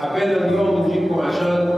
حبينا اليوم نجيكم عشان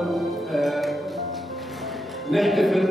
نحتفل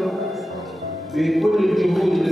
بكل الجهود اللي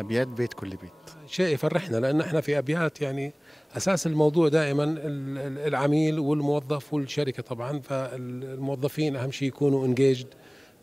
أبيات بيت كل بيت. شيء يفرحنا لأن إحنا في أبيات يعني أساس الموضوع دائما ال- ال- العميل والموظف والشركة طبعا فالموظفين أهم شيء يكونوا انجيجد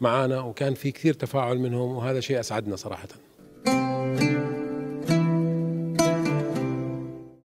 معنا وكان في كثير تفاعل منهم وهذا شيء أسعدنا صراحة.